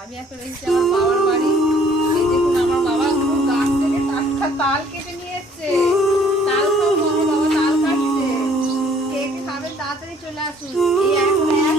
আমি দেখছি আমার বাবার বাড়ি এই দেখুন আমার বাবা গাছ থেকে টাটকা তাল কেটে নিয়ে এসছে। তাল খাও বলো বাবা তাল কাটছে কে কে খাবেন তাড়াতাড়ি চলে আসুন। এই এখন এক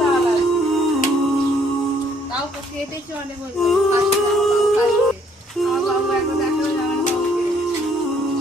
তাল আছে। তাও তো কেটেছে অনেক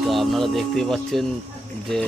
তো আপনারা দেখতেই পাচ্ছেন যে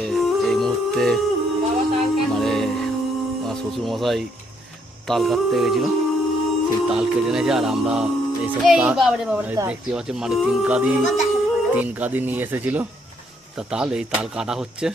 এই মুহূর্তে মানে আমার শ্বশুরমশাই তাল কাটতে গেছিল। সেই তাল কেটে এনেছে আর আমরা এইসব। দেখতে পাচ্ছেন মানে তিন কাদি তিন কাদি নিয়ে এসেছিল। তা তাল এই তাল কাটা হচ্ছে।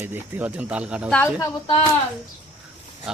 এই দেখতে পাচ্ছেন তাল কাটা হচ্ছে।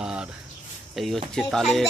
আর এই হচ্ছে তালের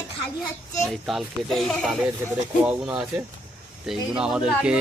এই তাল কেটে এই তালের ভেতরে কোয়াগুলো আছে। তো এইগুলো আমাদেরকে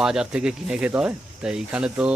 বাজার থেকে কিনে খেতে হয়। তাই এইখানে তো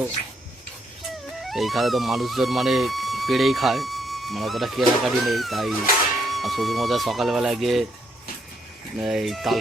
এইখানে তো মানুষজন মানে পেড়েই খায়। মানে অতটা কেনাকাটি নেই তাই আর শ্বশুরমশাই সকালবেলা গিয়ে এই তাল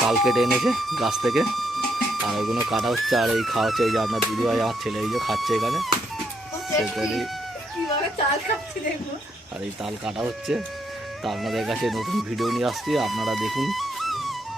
তাল কেটে এনেছে গাছ থেকে। আর এগুলো কাটা হচ্ছে আর এই খাওয়া হচ্ছে এই যে আপনার দিদিভাই আমার ছেলে এই যে খাচ্ছে এখানে। সেটারই আর এই তাল কাটা হচ্ছে। তা আপনাদের কাছে নতুন ভিডিও নিয়ে আসছি আপনারা দেখুন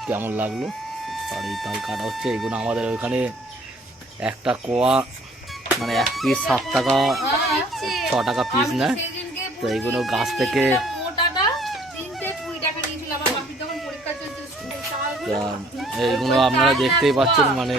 কেমন লাগল। আর এই তাল কাটা হচ্ছে এইগুলো আমাদের ওইখানে একটা কোয়া মানে এক পিস সাত টাকা ছ টাকা পিস নেয়। তো এইগুলো গাছ থেকে এইগুলো আপনারা দেখতেই পাচ্ছেন মানে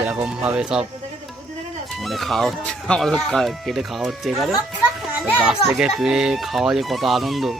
এরকমভাবে সব মানে খাওয়া হচ্ছে, আমাদের কেটে খাওয়া হচ্ছে এখানে। গাছ থেকে পেয়ে খাওয়া যে কত আনন্দ,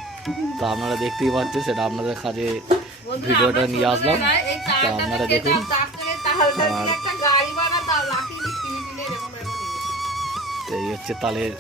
তা আপনারা দেখতেই পাচ্ছেন, সেটা আপনাদের কাছে ভিডিওটা নিয়ে আসলাম। তা আপনারা দেখুন। আর- এই হচ্ছে তালের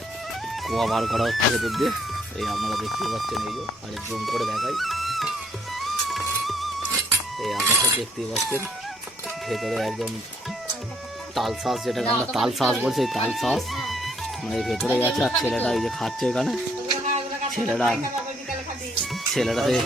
কুয়া বার করা হচ্ছে ভেতর দিয়ে। এই আপনারা দেখতে পাচ্ছেন, এই যে আর জুম করে দেখাই। দেখতেই পাচ্ছেন, ভেতরে একদম তাল শ্বাস যেটাকে আমরা তাল শ্বাস বলছি তাল শ্বাস মানে ভেতরে গেছে আর ছেলেটা এই যে খাচ্ছে এখানে। ছেলেটা সেই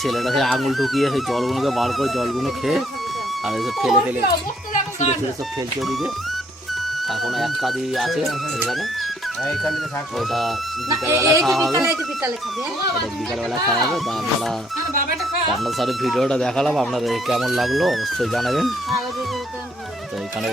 ছেলেটা সেই আঙুল ঢুকিয়ে সেই জলগুলোকে বার করে জলগুলো খেয়ে আর এসব ফেলে ফেলে ফিরে ফিরে সব ফেলছে ওদিকে এখনও এক কাদি আছে এখানে ওটা বিকালবেলা খাওয়া হবে। একটু বিকালে খাবে। হ্যাঁ? ওটা বিকালবেলা খাওয়া হবে তা আপনারা আপনার সাথে ভিডিওটা দেখালাম আপনাদের কেমন লাগল অবশ্যই জানাবেন। তো এখানে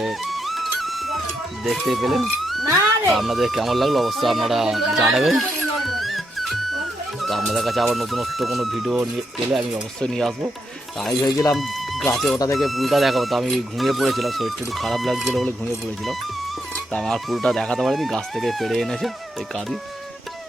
দেখতে পেলেন। আপনাদের কেমন লাগল অবশ্যই আপনারা জানাবেন। তো আপনাদের কাছে আবার নতুনত্ব কোনো ভিডিও নিয়ে পেলে আমি অবশ্যই নিয়ে আসব। আমি ভেবেছিলাম গাছে ওটা থেকে পুলটা দেখাবো তো আমি ঘুমিয়ে পড়েছিলাম শরীরটা একটু খারাপ লাগছিল বলে ঘুমিয়ে পড়েছিলাম। তা আমার পুলটা দেখাতে পারিনি গাছ থেকে পেড়ে এনেছে এই কাদি।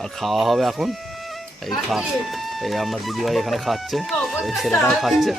আর খাওয়া হবে এখন। এই খা এই আপনার দিদিভাই এখানে খাচ্ছে এই ছেলেটাও খাচ্ছে।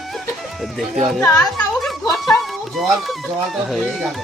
এই দেখতে পাচ্ছে? তাল খাব কি ঘষাবো জল জলটা দিয়ে গেল।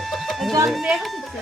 জল দিয়ে খাচ্ছে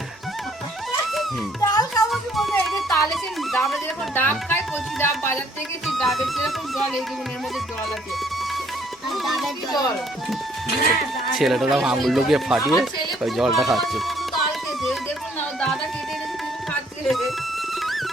হুম। তাল খাব কি বলব এই যে তালে সে ডাবে যেরকম ডাব খায় কচি ডাব বাজার থেকে সেই ডাবের যেরকম জল এই দেখুন এর মধ্যে জল আছে। কি জল। ছেলেটা আঙুল ঢুকিয়ে ফাটিয়ে ওই জলটা খাচ্ছে।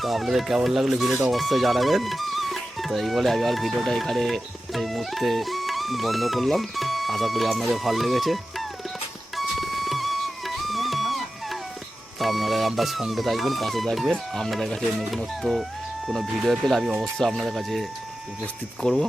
তো আপনাদের কেমন লাগল ভিডিওটা অবশ্যই জানাবেন। তো এই বলে আমি আর ভিডিওটা এখানে এই মুহূর্তে বন্ধ করলাম। আশা করি আপনাদের ভালো লেগেছে। তো আপনারা আমার সঙ্গে থাকবেন, পাশে থাকবেন। আপনাদের কাছে নতুনত্ব কোনো ভিডিও পেলে আমি অবশ্যই আপনাদের কাছে উপস্থিত করব।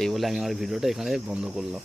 এই বলে আমি আমার ভিডিওটা এখানে বন্ধ করলাম।